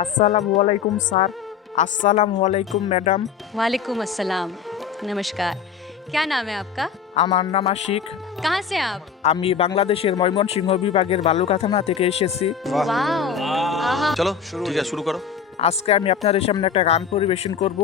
আসসালামু আলাইকুম স্যার আসসালামু আলাইকুম ম্যাডাম वालेकुम अस्सलाम नमस्कार क्या नाम है आपका আমার নাম আশিক कहाँ से हैं आप আমি বাংলাদেশের ময়মনসিংহ বিভাগের বালুকা থানা থেকে এসেছি वाओ आहा চলো ঠিক আছে শুরু করো আজকে আমি আপনাদের সামনে একটা গান পরিবেশন করব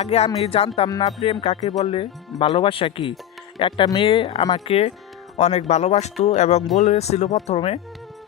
আগে আমি জানতাম না প্রেম কাকে বলে ভালোবাসা কি একটা মেয়ে আমাকে অনেক ভালোবাসতো এবং বলেছিল প্রথমে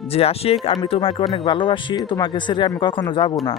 যে আশিক, আমি তোমাকে অনেক ভালোবাসি, তোমাকে ছেড়ে আমি কখনো যাব না।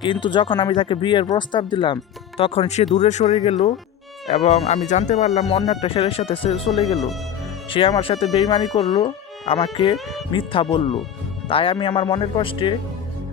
কিন্তু যখন আমি তাকে বিয়ের প্রস্তাব দিলাম, তখন সে দূরে সরে গেল এবং আমি জানতে পারলাম অন্য একটা ছেলের সাথে চলে গেল। সে আমার সাথে বেইমানি করল, আমাকে মিথ্যা বলল। তাই আমি আমার মনের কষ্টে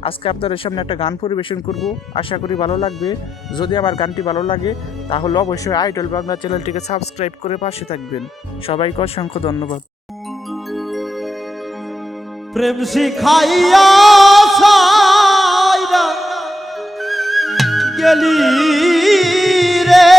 আজকে আপনাদের সামনে একটা গান পরিবেশন করব। আশা করি ভালো লাগবে। যদি আমার গানটি ভালো লাগে, তাহলে অবশ্যই আইডল বাংলা চ্যানেলটিকে সাবস্ক্রাইব করে পাশে থাকবেন। সবাইকে অসংখ্য ধন্যবাদ। প্রেম শিখাইয়া সাইরা গেলি রে।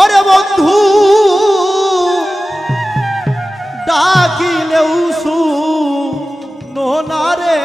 ওরে বন্ধু, ডাকিলেও শুনো রে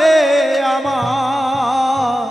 আমার।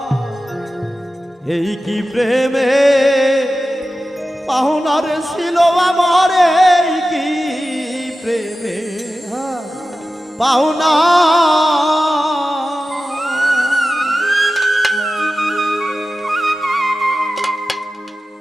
এই কি প্রেমে পাহুনার ছিল আমার, এই কি প্রেমে পাওনা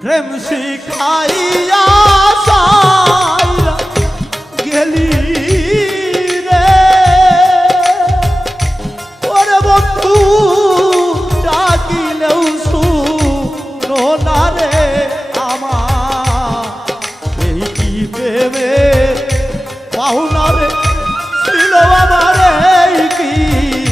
প্রেম শিখাইয়া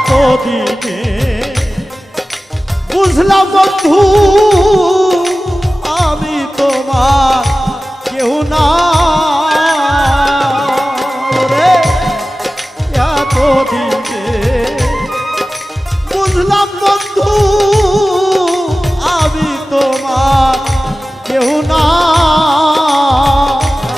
এতদিনে বুঝলাম বন্ধু আমি তোমার কেউ না।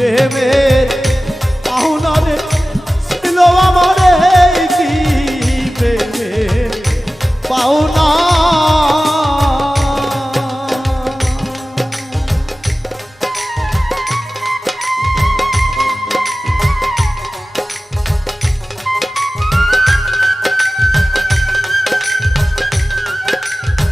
কি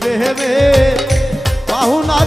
প্রেমে পাহুনা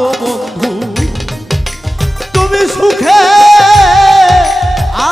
থাকো বন্ধু তুমি সুখে,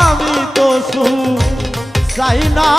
আমি তো সুখ চাই না।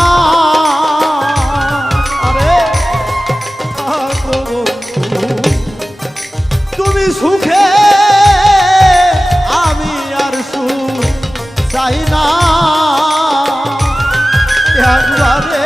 আরে তুমি সুখে, আমি আর সুখ চাই না। একবারে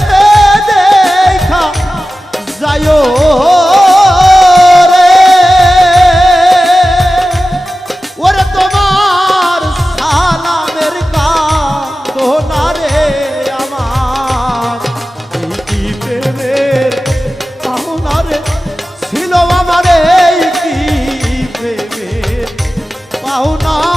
সে দেখা যায়ও।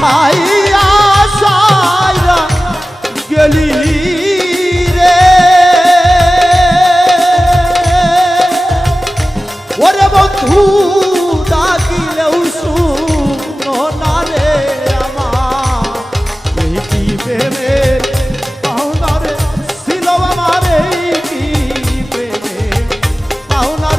প্রেম